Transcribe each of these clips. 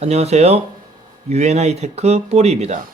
안녕하세요. UNI 테크 뽀리입니다.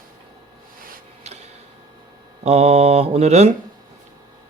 어, 오늘은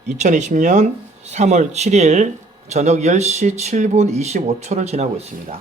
2020년 3월 7일 저녁 10시 7분 25초를 지나고 있습니다.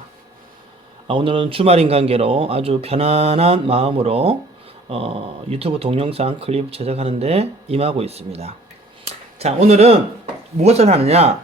아, 오늘은 주말인 관계로 아주 편안한 마음으로 어, 유튜브 동영상 클립 제작하는데 임하고 있습니다. 자, 오늘은 무엇을 하느냐?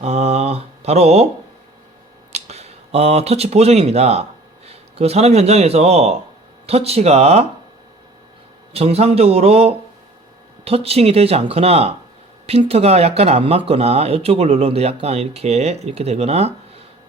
어, 바로 어, 터치 보정입니다. 그 산업 현장에서 터치가 정상적으로 터칭이 되지 않거나 핀트가 약간 안 맞거나 이쪽을 눌렀는데 약간 이렇게 이렇게 되거나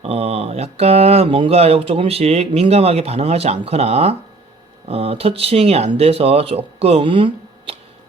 어 약간 뭔가 요- 조금씩 민감하게 반응하지 않거나 어 터칭이 안 돼서 조금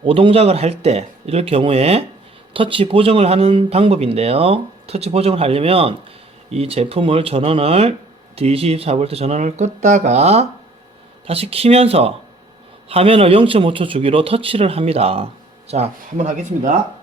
오동작을 할 때 이럴 경우에 터치 보정을 하는 방법인데요. 터치 보정을 하려면 이 제품을 전원을 D24V 전원을 껐다가 다시 키면서 화면을 0.5초 주기로 터치를 합니다. 자, 한번 하겠습니다.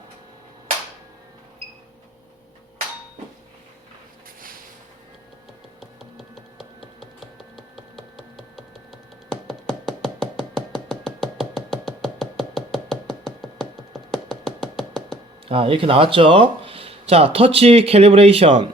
자, 이렇게 나왔죠? 자, 터치 캘리브레이션.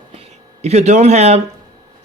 If you don't have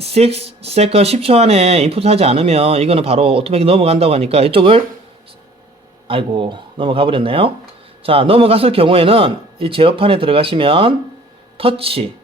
6 second 10초 안에 인풋 하지 않으면 이거는 바로 오토매틱 넘어간다고 하니까 이쪽을 아이고 넘어가 버렸네요. 자, 넘어갔을 경우에는 이 제어판에 들어가시면 터치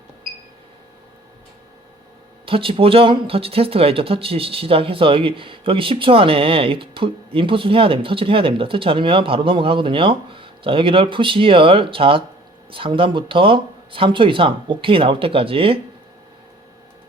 터치 보정, 터치 테스트가 있죠. 터치 시- 시작해서 여기 여기 10초 안에 인풋- 인풋을 해야 됩니다. 터치를 해야 됩니다. 터치 않으면 바로 넘어가거든요. 자, 여기를 푸시 히얼 자 상단부터 3초 이상 오케이 나올 때까지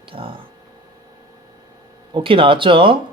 자 오케이 나왔죠?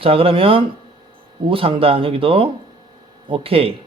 자 그러면 우상단 여기도 오케이.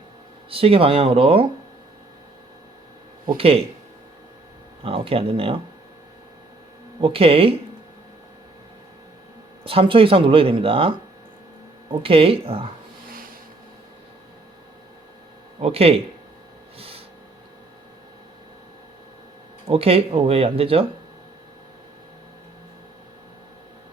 시계 방향으로 오케이. 아 오케이 안됐네요. 오케이. 3초 이상 눌러야 됩니다. 오케이. 아. 오케이. 오케이. 어, 왜 안되죠?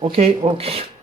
오케이 오케이.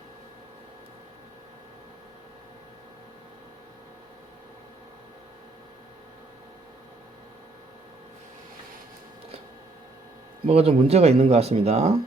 뭐가 좀 문제가 있는 것 같습니다.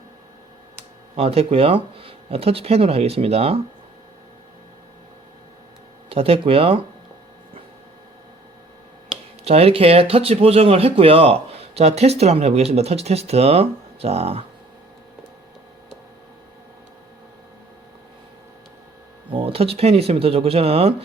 아 됐고요. 아, 터치펜으로 하겠습니다. 자 됐고요. 자 이렇게 터치 보정을 했고요. 자 테스트를 한번 해보겠습니다. 터치 테스트. 자 어, 터치펜이 있으면 더 좋고 저는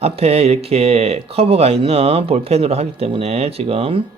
앞에 이렇게 커버가 있는 볼펜으로 하기 때문에 지금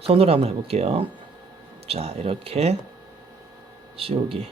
손으로 한번 해볼게요. 자 이렇게 씌우기.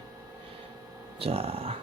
자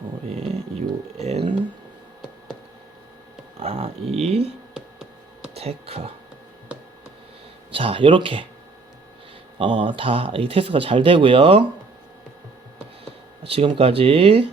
우리 UN I 테크. 자 이렇게. 어, 다 이 테스트가 잘 되고요. 지금까지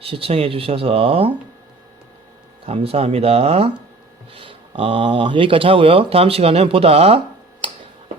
시청해 주셔서 감사합니다. 어, 여기까지 하고요. 다음 시간엔 보다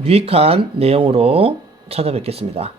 유익한 내용으로 찾아뵙겠습니다.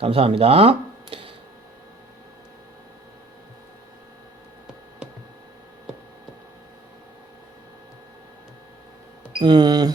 감사합니다. 음,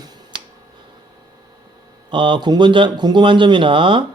어, 궁금한, 궁금한 점이나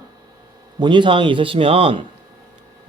문의사항이 있으시면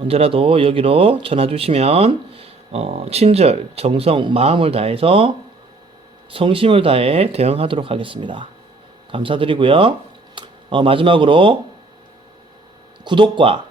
언제라도 여기로 전화 주시면 어, 친절, 정성, 마음을 다해서 성심을 다해 대응하도록 하겠습니다. 감사드리고요. 어, 마지막으로 구독과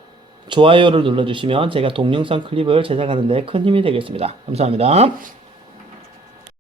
좋아요를 눌러주시면 제가 동영상 클립을 제작하는데 큰 힘이 되겠습니다. 감사합니다.